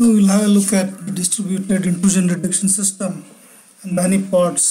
Now we'll have a look at distributed intrusion detection system and honeypots.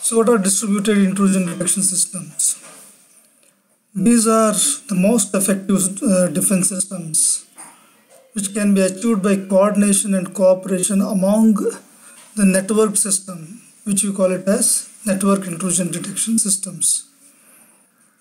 So what are distributed intrusion detection systems? These are the most effective uh, defense systems which can be achieved by coordination and cooperation among the network system which we call it as network intrusion detection systems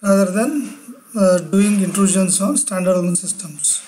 rather than uh, doing intrusions on standalone systems.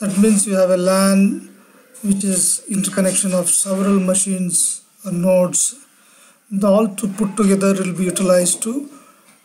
That means you have a LAN which is interconnection of several machines or nodes. The all to put together will be utilized to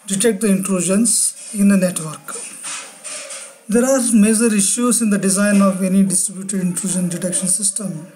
detect the intrusions in a network. There are major issues in the design of any distributed intrusion detection system.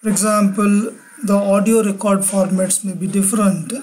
For example, the audit record formats may be different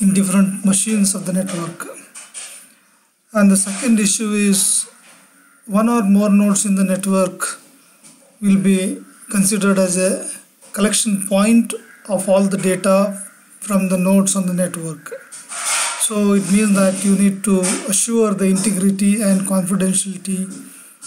in different machines of the network. And the second issue is one or more nodes in the network will be considered as a collection point of all the data from the nodes on the network. So it means that you need to assure the integrity and confidentiality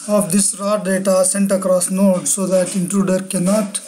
of this raw data sent across nodes so that intruder cannot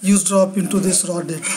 eavesdrop into this raw data.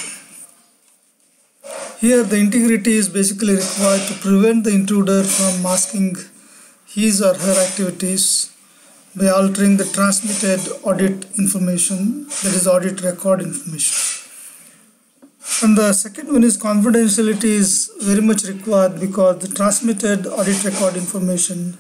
Here the integrity is basically required to prevent the intruder from masking his or her activities by altering the transmitted audit information that is audit record information. And the second one is confidentiality is very much required because the transmitted audit record information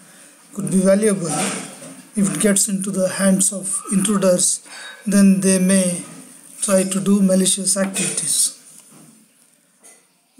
could be valuable. If it gets into the hands of intruders, then they may try to do malicious activities.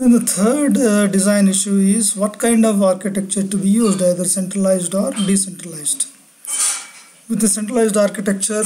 Then the third uh, design issue is what kind of architecture to be used, either centralized or decentralized. With the centralized architecture,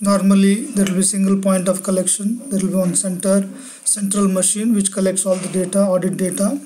normally there will be single point of collection. There will be one center, central machine which collects all the data, audit data,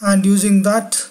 and using that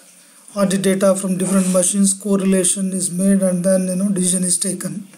audit data from different machines, correlation is made, and then you know decision is taken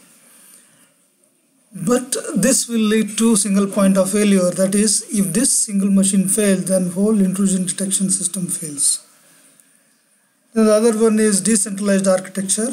but this will lead to single point of failure. That is if this single machine fails then whole intrusion detection system fails. Then the other one is decentralized architecture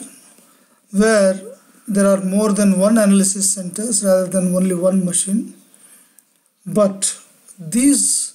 where there are more than one analysis centers rather than only one machine. But these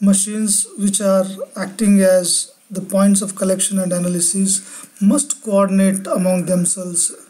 machines which are acting as the points of collection and analysis must coordinate among themselves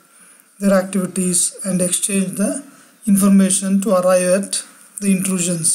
their activities and exchange the information to arrive at the intrusions.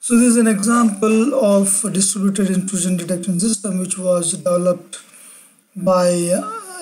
So this is an example of a distributed intrusion detection system which was developed by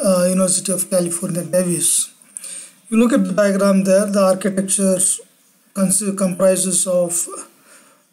uh, University of California Davis. You look at the diagram there, the architecture comprises of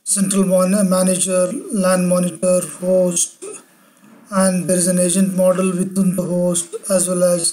central manager, LAN monitor, host, and there is an agent module within the host as well as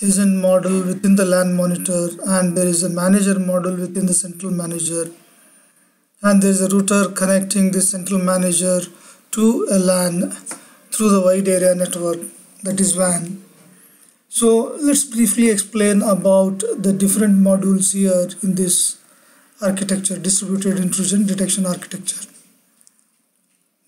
agent module within the LAN monitor and there is a manager module within the central manager and there is a router connecting the central manager to a LAN through the wide area network that is WAN. So let's briefly explain about the different modules here in this architecture, distributed intrusion detection architecture.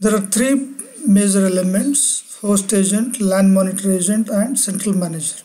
There are three major elements host agent, LAN monitor agent and central manager.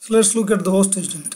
So let's look at the host agent.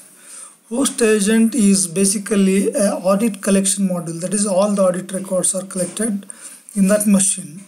Host agent is basically an audit collection module that is all the audit records are collected in that machine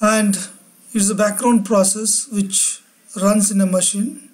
and it's a background process which runs in a machine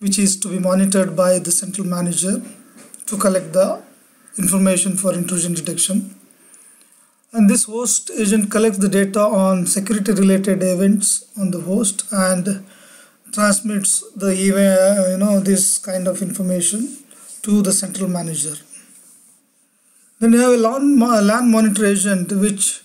which is to be monitored by the central manager to collect the information for intrusion detection and this host agent collects the data on security related events on the host and transmits the you know this kind of information to the central manager. Then you have a LAN, LAN monitor agent which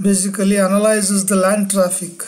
basically analyzes the LAN traffic.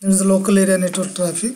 That is the local area network traffic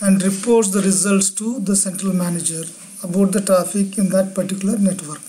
and reports the results to the central manager about the traffic in that particular network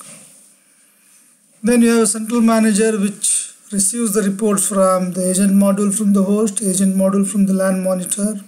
then you have a central manager which receives the reports from the agent module from the host, agent module from the LAN monitor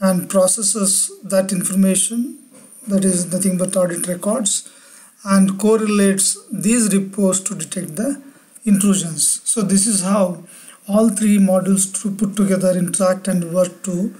and processes that information that is nothing but audit records and correlates these reports to detect the intrusions. So this is how all three modules to put together interact and work to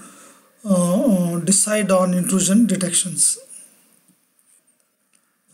uh, decide on intrusion detections.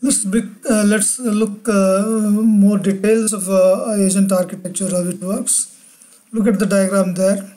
Let's, uh, let's look uh, more details of uh, agent architecture, how it works. Look at the diagram there.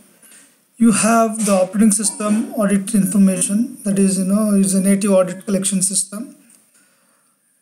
You have the operating system audit information that is, you know, is a native audit collection system.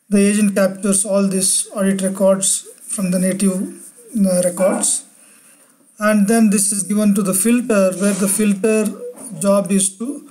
The agent captures all these audit records from the native uh, records and then this is given to the filter where the filter job is to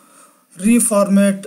reformat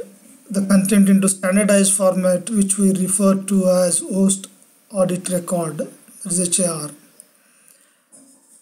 the content into standardized format which we refer to as host audit record that is HAR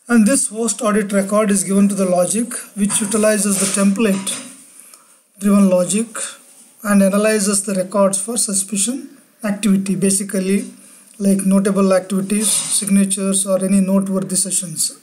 and this host audit record is given to the logic which utilizes the template driven logic and analyzes the records for suspicion activity basically like notable activities signatures or any noteworthy sessions.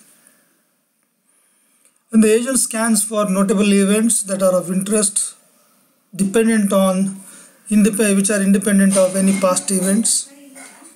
And the agent scans for notable events that are of interest dependent on which are independent of any past events.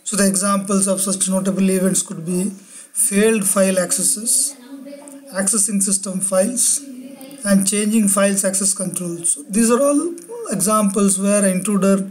So the examples of such notable events could be failed file accesses, accessing system files, and changing files access controls. These are all examples where an intruder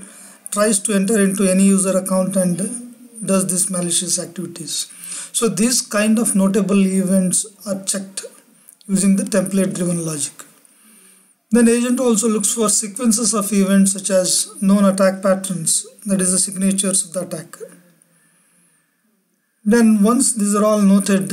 tries to enter into any user account and does these malicious activities. So these kind of notable events are checked using the template driven logic. Then agent also looks for sequences of events such as known attack patterns, that is the signatures of the attacker. Then once these are all noted,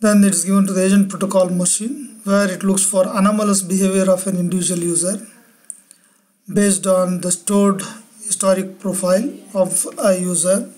then it is given to the agent protocol machine where it looks for anomalous behavior of an individual user based on the stored historic profile of a user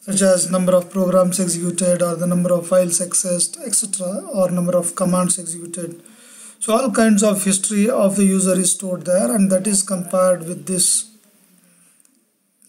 such as number of programs executed or the number of files accessed etc or number of commands executed so all kinds of history of the user is stored there and that is compared with this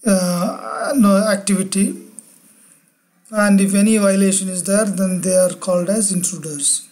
uh, activity. And if any violation is there then they are called as intruders.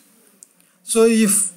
So if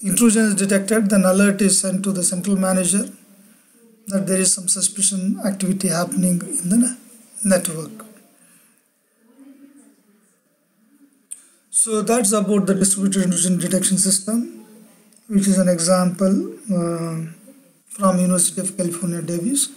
intrusion is detected then alert is sent to the central manager that there is some suspicion activity happening in the network. So that's about the distributed intrusion detection system, which is an example uh, from University of California, Davis.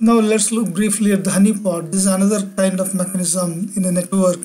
Now let's look briefly at the honeypot. This is another kind of mechanism in a network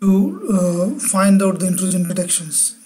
to uh, find out the intrusion detections.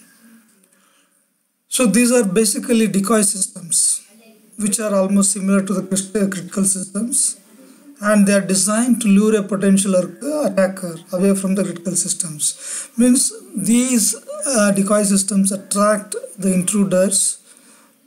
So these are basically decoy systems, which are almost similar to the critical systems and they are designed to lure a potential attacker away from the critical systems means these uh, decoy systems attract the intruders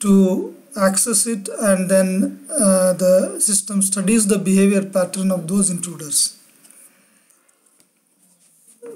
to access it and then uh, the system studies the behavior pattern of those intruders.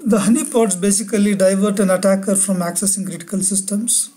The honeypots basically divert an attacker from accessing critical systems.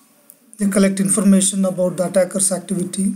They collect information about the attacker's activity.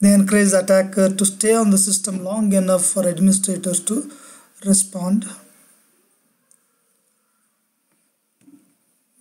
They encourage the attacker to stay on the system long enough for administrators to respond.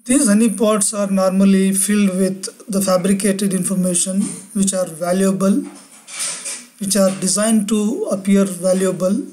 These honeypots are normally filled with the fabricated information which are valuable, which are designed to appear valuable,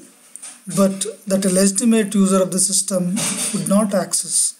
but that a legitimate user of the system would not access.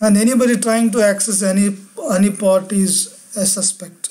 And anybody trying to access any honeypot is a suspect.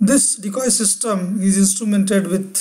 This decoy system is instrumented with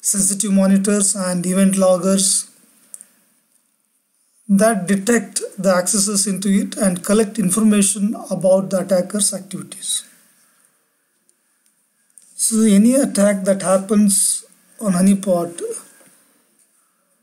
sensitive monitors and event loggers that detect the accesses into it and collect information about the attacker's activities. So any attack that happens on honeypot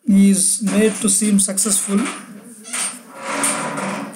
is made to seem successful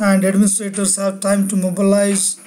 and administrators have time to mobilize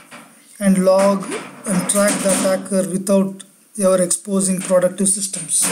and log and track the attacker without ever exposing productive systems.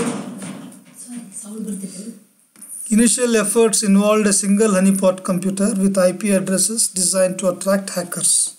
Initial efforts involved a single honeypot computer with IP addresses designed to attract hackers.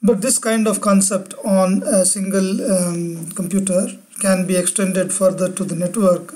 But this kind of concept on a single um, computer can be extended further to the network.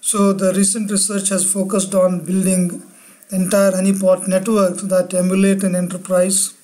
So the recent research has focused on building entire honeypot networks that emulate an enterprise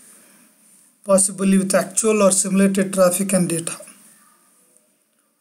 possibly with actual or simulated traffic and data.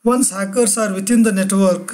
Once hackers are within the network,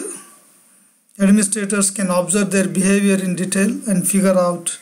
administrators can observe their behavior in detail and figure out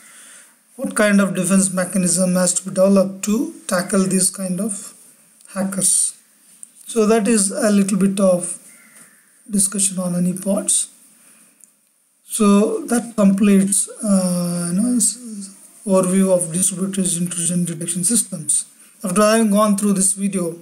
what kind of defense mechanism has to be developed to tackle these kind of hackers. So that is a little bit of discussion on honeypots. So that completes uh, you know, overview of distributed intrusion detection systems. After having gone through this video,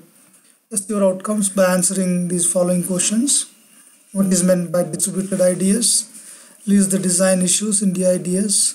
test your outcomes by answering these following questions. What is meant by distributed IDS? List the design issues in DIDS.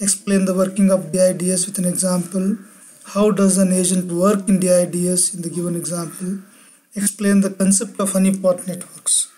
Explain the working of DIDS with an example. How does an agent work in DIDS in the given example? Explain the concept of honeypot networks.